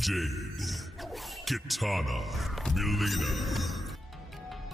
Jade, Kitana, Mileena.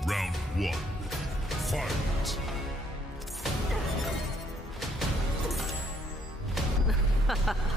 Round one, fight.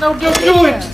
No, don't do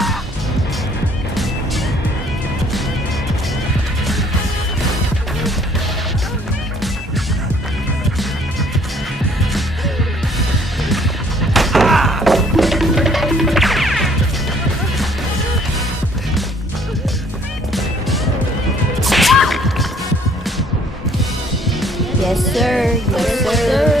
Yes, sir. Yes, sir.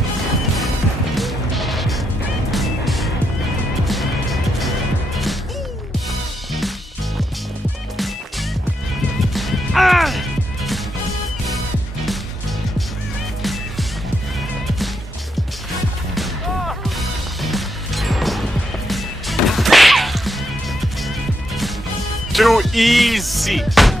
Too easy.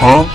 Huh?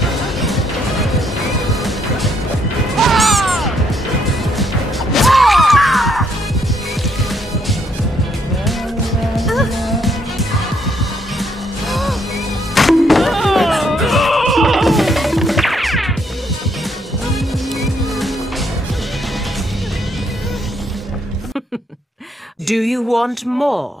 Do you want more?